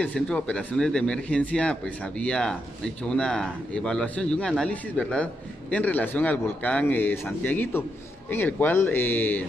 el Centro de Operaciones de Emergencia pues había hecho una evaluación y un análisis, ¿verdad?, en relación al volcán eh, Santiaguito, en el cual eh,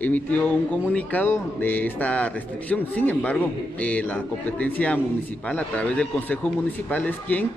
emitió un comunicado de esta restricción. Sin embargo, eh, la competencia municipal a través del Consejo Municipal es quien,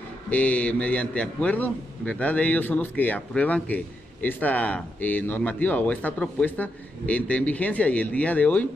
mediante acuerdo, ¿verdad?, ellos son los que aprueban que esta normativa o esta propuesta entre en vigencia y el día de hoy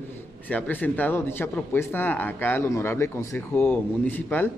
se ha presentado dicha propuesta acá al Honorable Consejo Municipal,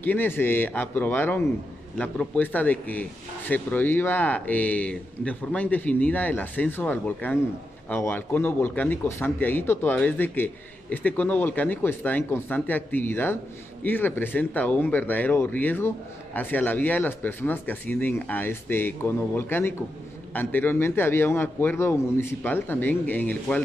quienes eh, aprobaron la propuesta de que se prohíba eh, de forma indefinida el ascenso al volcán o al cono volcánico Santiaguito, toda vez de que este cono volcánico está en constante actividad y representa un verdadero riesgo hacia la vida de las personas que ascienden a este cono volcánico. Anteriormente había un acuerdo municipal también en el cual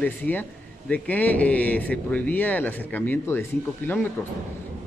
decía de que eh, se prohibía el acercamiento de 5 kilómetros.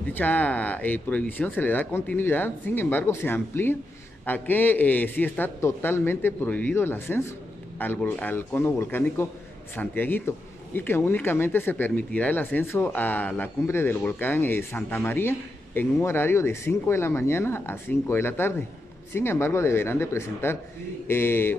Dicha eh, prohibición se le da continuidad, sin embargo se amplía a que eh, sí está totalmente prohibido el ascenso al, cono volcánico Santiaguito y que únicamente se permitirá el ascenso a la cumbre del volcán Santa María en un horario de 5 de la mañana a 5 de la tarde. Sin embargo, deberán de presentar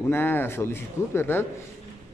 una solicitud, ¿verdad?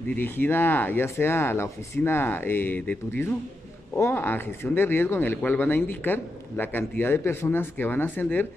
Dirigida ya sea a la oficina eh, de turismo o a gestión de riesgo en el cual van a indicar la cantidad de personas que van a ascender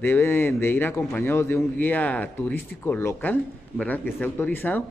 deben de ir acompañados de un guía turístico local, ¿verdad? Que esté autorizado.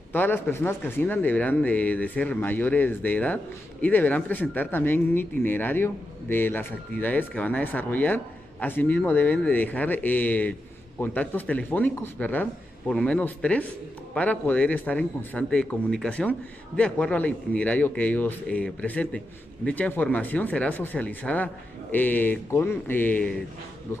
Todas las personas que asciendan deberán de, ser mayores de edad y deberán presentar también un itinerario de las actividades que van a desarrollar. Asimismo deben de dejar eh, contactos telefónicos, ¿verdad? Por lo menos tres para poder estar en constante comunicación de acuerdo al itinerario que ellos eh, presenten. Dicha información será socializada eh, con eh, los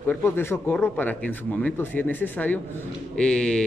cuerpos de socorro para que en su momento, si es necesario,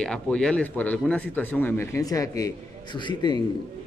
apoyarles por alguna situación o emergencia que susciten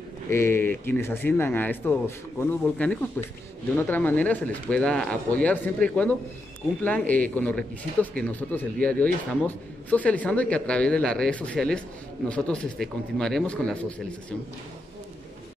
quienes asciendan a estos conos volcánicos, pues de una otra manera se les pueda apoyar siempre y cuando cumplan eh, con los requisitos que nosotros el día de hoy estamos socializando y que a través de las redes sociales nosotros este, continuaremos con la socialización.